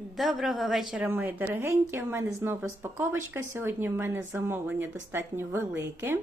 Доброго вечора, мої дорогенькі. У мене знову розпаковочка. Сьогодні в мене замовлення достатньо велике.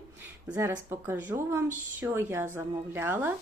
Зараз покажу вам, що я замовляла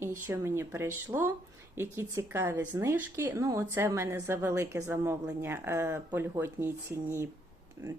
і що мені прийшло, які цікаві знижки. Ну, оце в мене за велике замовлення е, по льготній ціні.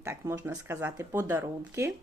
Так можна сказати, подарунки.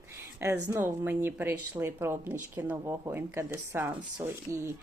Е, Знов мені прийшли пробнички нового інкадесансу і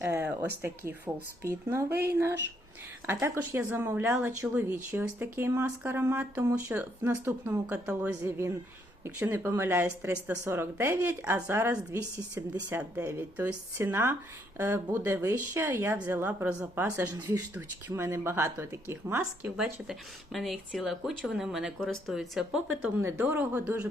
е, ось такий speed новий наш. А також я замовляла чоловічий ось такий маск аромат, тому що в наступному каталозі він, якщо не помиляюсь, 349, а зараз 279. Тобто ціна е, буде вища. Я взяла про запас аж дві штучки. У мене багато таких масків. Бачите, в мене їх ціла куча, вони в мене користуються попитом, недорого, дуже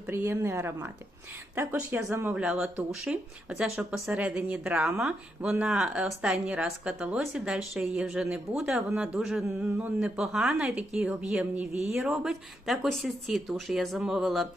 приємні аромати. Також я замовляла туші. Оця, що посередині драма, вона е, останній раз в каталозі, далі її вже не буде. Вона дуже ну, непогана і такі об'ємні вії робить. Так ось ці туші я замовила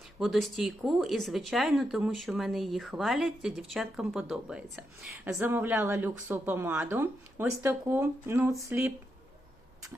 водостійку і звичайно, тому що в мене її хвалять, дівчаткам подобається. Замовляла люксу помаду, ось таку Nude Sleep.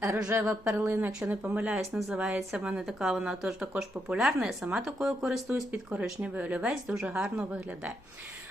Рожева перлина, якщо не помиляюсь, називається. В мене така вона теж також популярна. Я сама такою користуюсь під коричневий олівець, дуже гарно виглядає.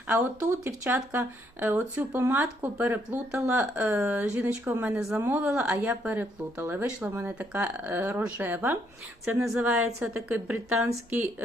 А отут дівчатка е, оцю помадку переплутала. е, Жіночка в мене замовила, а я переплутала. Вийшла в мене така е, рожева. Це називається такий британський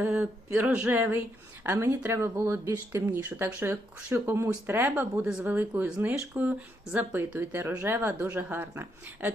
рожевий. А мені треба було більш темніше. Так що, якщо комусь треба, буде з великою знижкою, запитуйте. Рожева дуже гарна.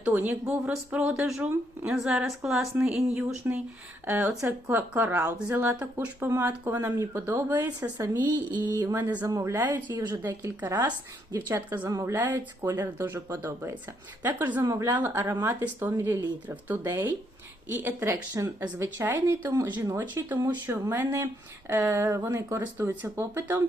Тонік був в розпродажу, зараз класний інюшний. Е, Оце ко- корал взяла таку ж помадку, вона мені подобається самій, і в мене замовляють її вже декілька разів. Дівчатка замовляють, колір дуже подобається. Також замовляла аромати 100 мл. Today і Attraction звичайний, тому жіночий, тому що в мене е, вони користуються попитом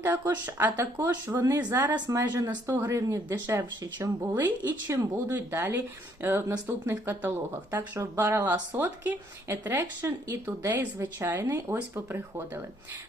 також, а також вони зараз майже на 100 гривень дешевші, чим були, і чим будуть далі е, в наступних каталогах. Так що барала сотки, Attraction і Today звичайний, ось поприходили.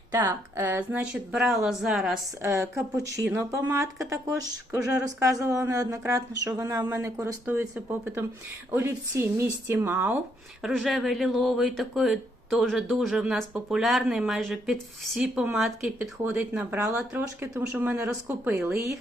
Так, е, значить, брала зараз е, капучино помадка, також вже розказувала неоднократно, що вона в мене користується попитом. Олівці місті Мау, рожевий ліловий, такої теж дуже в нас популярний, майже під всі помадки підходить, набрала трошки, тому що в мене розкупили їх.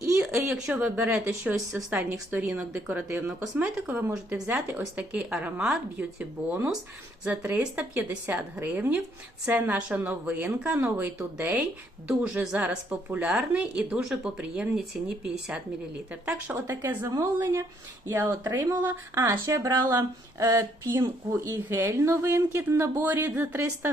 І е, якщо ви берете щось з останніх сторінок декоративну косметику, ви можете взяти ось такий аромат Beauty Bonus за 350 гривнів. Це наша новинка, новий Today, дуже зараз популярний і дуже по приємній ціні 50 мл. Так що отаке замовлення я отримала. А, ще брала е, пінку і гель новинки в наборі за 300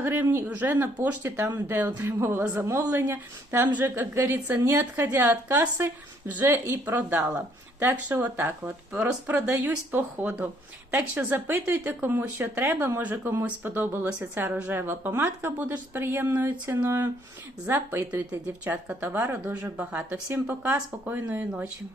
гривень. Вже на пошті, там, де отримувала замовлення, там же, як говориться, не відходя від каси, вже і продала. Так що отак от розпродаюсь по ходу. Так що запитуйте, кому що треба. Може комусь сподобалася ця рожева помадка, буде з приємною ціною. Запитуйте, дівчатка, товару дуже багато. Всім пока, спокійної ночі.